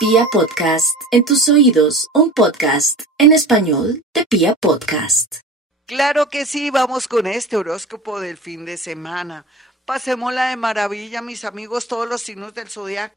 Pia Podcast, en tus oídos, un podcast en español de Pia Podcast. Claro que sí, vamos con este horóscopo del fin de semana. Pasémosla de maravilla, mis amigos, todos los signos del zodiaco.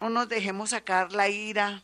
No nos dejemos sacar la ira,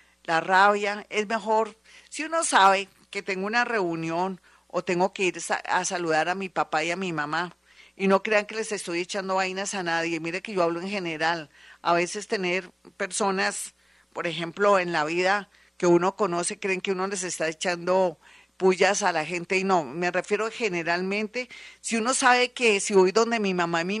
la rabia. Es mejor, si uno sabe que tengo una reunión o tengo que ir a saludar a mi papá y a mi mamá, y no crean que les estoy echando vainas a nadie. Mire que yo hablo en general. A veces tener personas, por ejemplo, en la vida que uno conoce, creen que uno les está echando pullas a la gente y no, me refiero generalmente, si uno sabe que si voy donde mi mamá y mi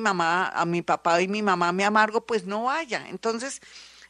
mamá, a mi papá y mi mamá me amargo, pues no vaya. Entonces,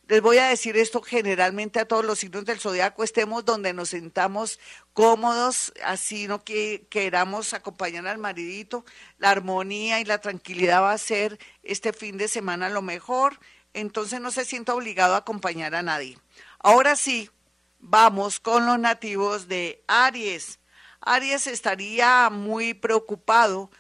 les voy a decir esto generalmente a todos los signos del zodiaco, estemos donde nos sentamos cómodos, así no que queramos acompañar al maridito, la armonía y la tranquilidad va a ser este fin de semana lo mejor, entonces no se sienta obligado a acompañar a nadie. Ahora sí, vamos con los nativos de Aries. Aries estaría muy preocupado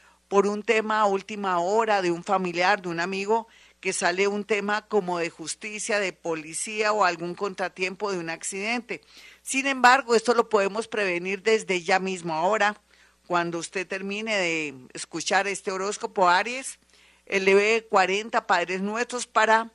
por un tema a última hora de un familiar, de un amigo que sale un tema como de justicia, de policía o algún contratiempo de un accidente. Sin embargo, esto lo podemos prevenir desde ya mismo. Ahora, cuando usted termine de escuchar este horóscopo Aries, eleve 40 Padres Nuestros para,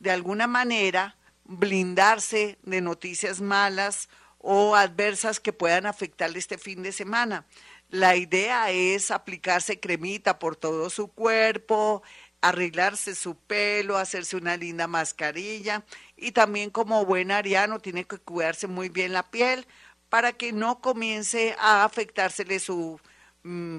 de alguna manera, blindarse de noticias malas o adversas que puedan afectarle este fin de semana. La idea es aplicarse cremita por todo su cuerpo, arreglarse su pelo, hacerse una linda mascarilla y también como buen ariano tiene que cuidarse muy bien la piel para que no comience a afectársele su mm,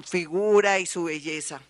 figura y su belleza.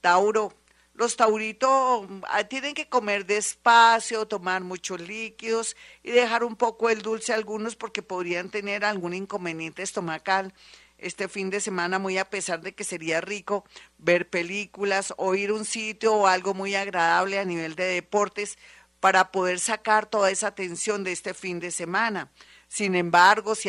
Tauro, los tauritos ah, tienen que comer despacio, tomar muchos líquidos y dejar un poco el dulce a algunos porque podrían tener algún inconveniente estomacal este fin de semana, muy a pesar de que sería rico ver películas o ir a un sitio o algo muy agradable a nivel de deportes para poder sacar toda esa tensión de este fin de semana. Sin embargo, si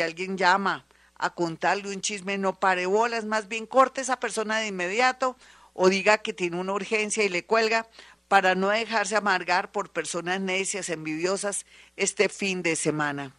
alguien llama a contarle un chisme, no pare bolas, más bien corte esa persona de inmediato o diga que tiene una urgencia y le cuelga para no dejarse amargar por personas necias, envidiosas este fin de semana.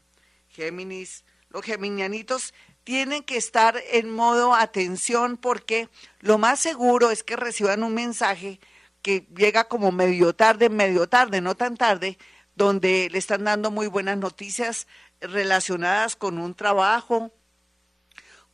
Géminis, los geminianitos tienen que estar en modo atención porque lo más seguro es que reciban un mensaje que llega como medio tarde, medio tarde, no tan tarde, donde le están dando muy buenas noticias relacionadas con un trabajo,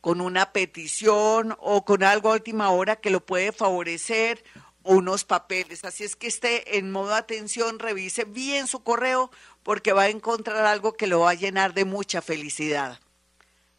con una petición o con algo a última hora que lo puede favorecer o unos papeles. Así es que esté en modo atención, revise bien su correo porque va a encontrar algo que lo va a llenar de mucha felicidad.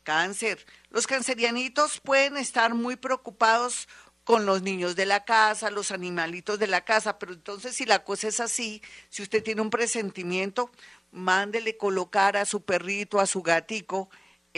Cáncer. Los cancerianitos pueden estar muy preocupados con los niños de la casa, los animalitos de la casa, pero entonces si la cosa es así, si usted tiene un presentimiento, mándele colocar a su perrito, a su gatico,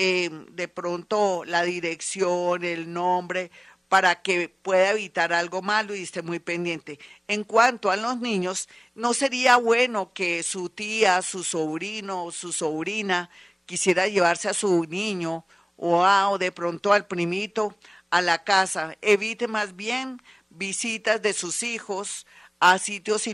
em, de pronto la dirección, el nombre, para que pueda evitar algo malo y esté muy pendiente. En cuanto a los niños, no sería bueno que su tía, su sobrino o su sobrina quisiera llevarse a su niño o, a, o de pronto al primito a la casa. Evite más bien visitas de sus hijos a sitios y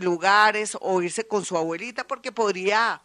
lugares o irse con su abuelita porque podría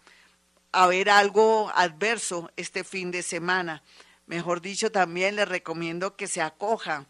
haber algo adverso este fin de semana. Mejor dicho, también le recomiendo que se acoja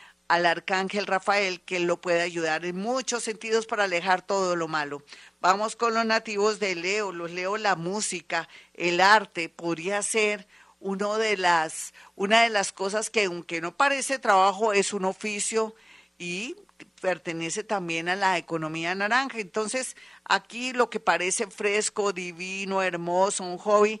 al arcángel Rafael, que lo puede ayudar en muchos sentidos para alejar todo lo malo. Vamos con los nativos de Leo. Los Leo, la música, el arte, podría ser uno de las, una de las cosas que, aunque no parece trabajo, es un oficio y pertenece también a la economía naranja. Entonces, aquí lo que parece fresco, divino, hermoso, un hobby,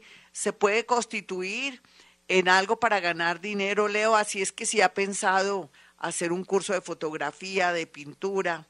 se puede constituir en algo para ganar dinero, Leo. Así es que si ha pensado hacer un curso de fotografía, de pintura,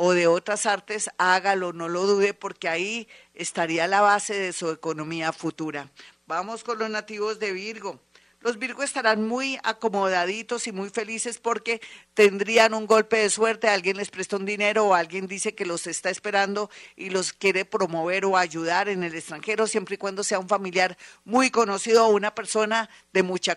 o de otras artes, hágalo, no lo dude, porque ahí estaría la base de su economía futura. Vamos con los nativos de Virgo. Los Virgo estarán muy acomodaditos y muy felices porque tendrían un golpe de suerte, alguien les presta un dinero o alguien dice que los está esperando y los quiere promover o ayudar en el extranjero, siempre y cuando sea un familiar muy conocido o una persona de mucha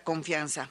confianza.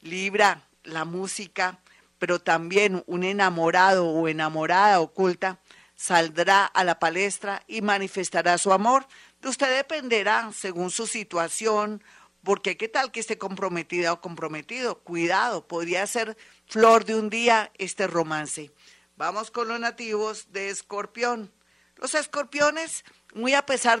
Libra, la música, pero también un enamorado o enamorada oculta saldrá a la palestra y manifestará su amor De usted dependerá según su situación, porque qué tal que esté comprometida o comprometido. Cuidado, podría ser flor de un día este romance. Vamos con los nativos de Escorpión. Los escorpiones, muy a pesar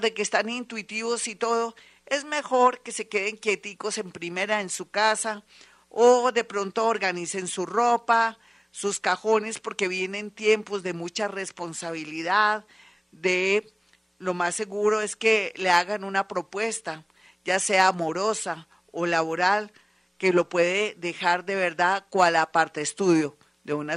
de que están intuitivos y todo, es mejor que se queden quieticos en primera en su casa o de pronto organicen su ropa, sus cajones, porque vienen tiempos de mucha responsabilidad, de lo más seguro es que le hagan una propuesta, ya sea amorosa o laboral, que lo puede dejar de verdad cual aparte estudio de una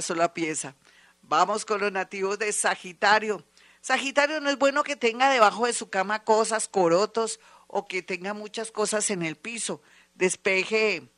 sola pieza. Vamos con los nativos de Sagitario. Sagitario no es bueno que tenga debajo de su cama cosas, corotos o que tenga muchas cosas en el piso. Despeje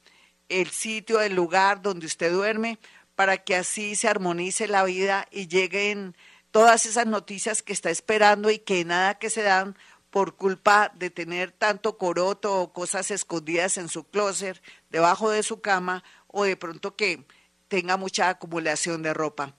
el sitio, el lugar donde usted duerme para que así se armonice la vida y lleguen todas esas noticias que está esperando y que nada que se dan por culpa de tener tanto coroto o cosas escondidas en su closet, debajo de su cama o de pronto que tenga mucha acumulación de ropa.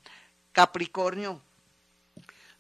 Capricornio,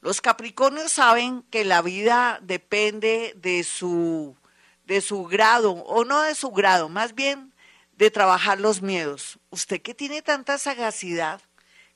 los Capricornios saben que la vida depende de su, de su grado, o no de su grado, más bien de trabajar los miedos. Usted que tiene tanta sagacidad,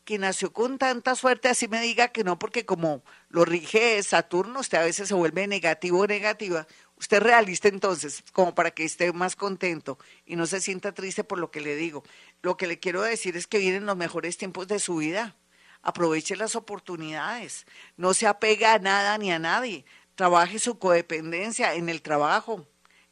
que nació con tanta suerte, así me diga que no, porque como lo rige Saturno, usted a veces se vuelve negativo o negativa. Usted realista entonces, como para que esté más contento y no se sienta triste por lo que le digo. Lo que le quiero decir es que vienen los mejores tiempos de su vida aproveche las oportunidades, no se apega a nada ni a nadie, trabaje su codependencia en el trabajo,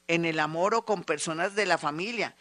en el amor o con personas de la familia.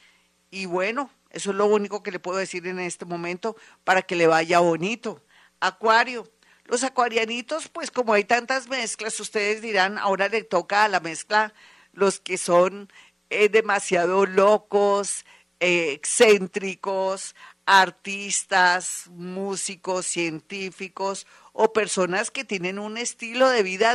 Y bueno, eso es lo único que le puedo decir en este momento para que le vaya bonito. Acuario, los acuarianitos, pues como hay tantas mezclas, ustedes dirán, ahora le toca a la mezcla los que son eh, demasiado locos, eh, excéntricos, artistas, músicos, científicos o personas que tienen un estilo de vida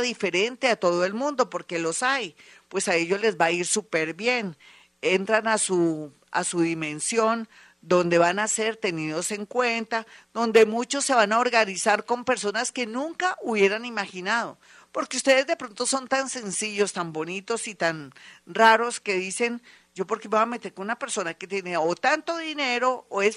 diferente a todo el mundo, porque los hay, pues a ellos les va a ir súper bien. Entran a su, a su dimensión, donde van a ser tenidos en cuenta, donde muchos se van a organizar con personas que nunca hubieran imaginado, porque ustedes de pronto son tan sencillos, tan bonitos y tan raros que dicen, yo porque me voy a meter con una persona que tiene o tanto dinero o es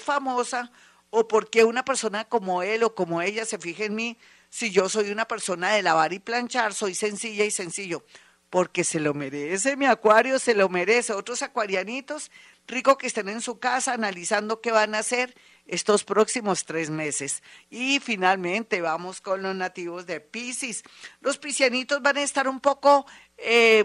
famosa o porque una persona como él o como ella se fije en mí si yo soy una persona de lavar y planchar, soy sencilla y sencillo, porque se lo merece, mi acuario se lo merece. Otros acuarianitos, rico que estén en su casa analizando qué van a hacer estos próximos tres meses. Y finalmente vamos con los nativos de Pisces. Los piscianitos van a estar un poco eh,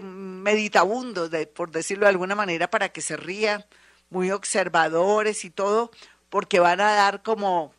meditabundos, por decirlo de alguna manera, para que se ría, muy observadores y todo, porque van a dar como,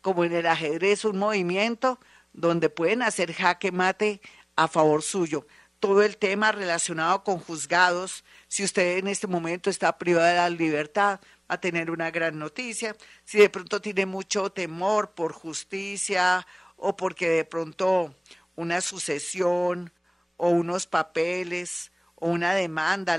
como en el ajedrez un movimiento donde pueden hacer jaque mate a favor suyo. Todo el tema relacionado con juzgados, si usted en este momento está privado de la libertad, a tener una gran noticia. Si de pronto tiene mucho temor por justicia o porque de pronto una sucesión o unos papeles o una demanda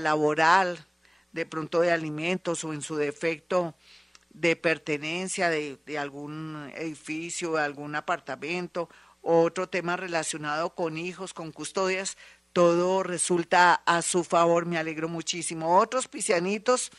laboral, de pronto de alimentos o en su defecto de pertenencia de, algún edificio, de algún apartamento, o otro tema relacionado con hijos, con custodias, todo resulta a su favor, me alegro muchísimo. Otros pisianitos,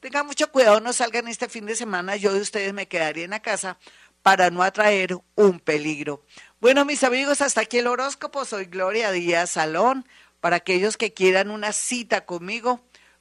tengan mucho cuidado, no salgan este fin de semana, yo de ustedes me quedaría en la casa para no atraer un peligro. Bueno, mis amigos, hasta aquí el horóscopo. Soy Gloria Díaz Salón. Para aquellos que quieran una cita conmigo,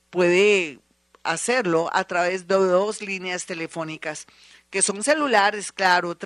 puede hacerlo a través de dos líneas telefónicas, que son celulares, claro,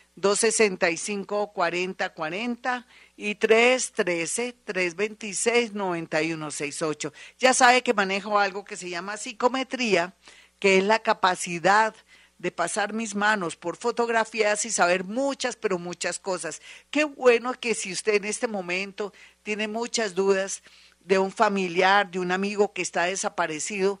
317-265-4040 y 313-326-9168. Ya sabe que manejo algo que se llama psicometría, que es la capacidad de pasar mis manos por fotografías y saber muchas, pero muchas cosas. Qué bueno que si usted en este momento tiene muchas dudas de un familiar, de un amigo que está desaparecido,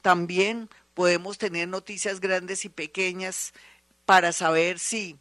también podemos tener noticias grandes y pequeñas para saber si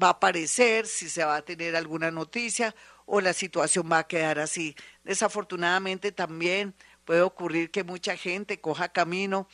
va a aparecer, si se va a tener alguna noticia o la situación va a quedar así. Desafortunadamente también puede ocurrir que mucha gente coja camino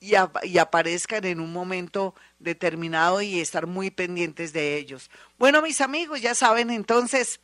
y, aparezcan en un momento determinado y estar muy pendientes de ellos. Bueno, mis amigos, ya saben entonces,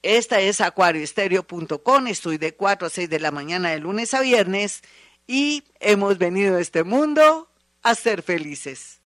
Esta es acuarioestereo.com. Estoy de 4 a 6 de la mañana de lunes a viernes y hemos venido a este mundo a ser felices.